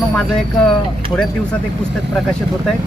मित्रांनो माझं एक थोड्याच दिवसात एक पुस्तक प्रकाशित होत आहे.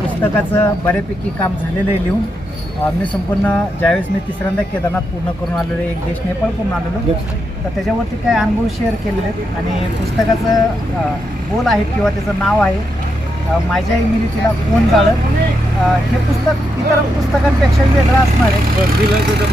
पुस्तकाचं बऱ्यापैकी काम झालेलं आहे लिहून. मी संपूर्ण ज्यावेळेस मी तिसऱ्यांदा केदारनाथ पूर्ण करून आलेलो आहे एक देश नेपाळ करून आलेलो तर त्याच्यावरती काही अनुभव शेअर केलेले आहेत. आणि पुस्तकाचं बोल आहेत किंवा त्याचं नाव आहे माझ्या इम्युनिटीला कोण जाळं? अ, हे पुस्तक इतर पुस्तकांपेक्षा वेगळं असणार आहे.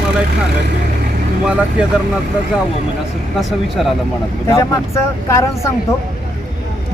मला एक सांगा की तुम्हाला केदारनाथला जावं म्हणजे असं कसा विचार आला मनात? म्हणजे त्याच्या मागचं कारण सांगतो.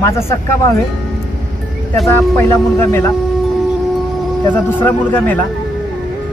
माझा सक्का भाव आहे. त्याचा पहिला मुलगा मेला. त्याचा दुसरा मुलगा मेला.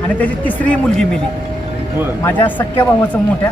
आणि त्याची तिसरी मुलगी मेली. माझ्या सख्या भावाचं मोठ्या.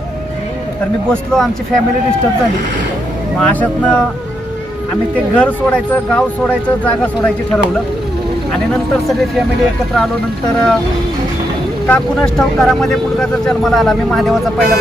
तर मी बसलो आमची फॅमिली डिस्टर्ब झाली. मग अशातनं आम्ही ते घर सोडायचं गाव सोडायचं जागा सोडायची ठरवलं. आणि नंतर सगळी फॅमिली एकत्र आलो. नंतर अं, का कुणाच ठाऊक घरामध्ये मुलगा जर जन्माला आला. मी महादेवाचा पहिला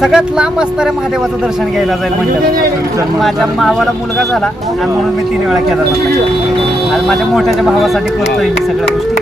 सगळ्यात लांब असणाऱ्या महादेवाचं दर्शन घ्यायला जाईल म्हटलं माझ्या भावाला मुलगा झाला आणि म्हणून मी तीन वेळा केदारनाथला आणि माझ्या मोठ्याच्या भावासाठी करतोय मी सगळ्या गोष्टी.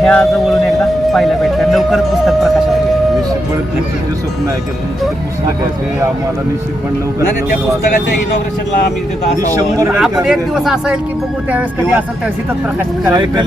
ह्या जवळून एकदा पाहायला भेटतं लवकरच पुस्तक स्वप्न आहे की तुमचं ते पुस्तक आहे ते आम्हाला निश्चितपणे लवकर नाही नाही, त्या पुस्तकाच्या इनॉग्रेशनला आम्ही तिथं आणि असावं. शंभर आपण एक दिवस असा येईल की बघू त्यावेळेस कधी असेल त्यावेळेस इथंच प्रकाशित करायचं.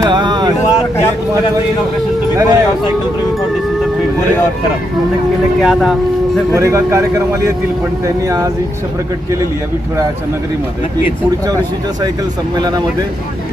कोरेगावात करा. नक्की केलं की आता जर कोरेगाव कार्यक्रमाला येतील पण त्यांनी आज इच्छा प्रकट केलेली आहे विठुरायाच्या नगरीमध्ये. की. पुढच्या वर्षीच्या सायकल संमेलनामध्ये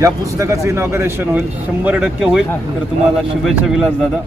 या पुस्तकाचं इनॉग्रेशन होईल. शंभर टक्के होईल. तर तुम्हाला शुभेच्छा विलास दादा.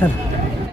चल.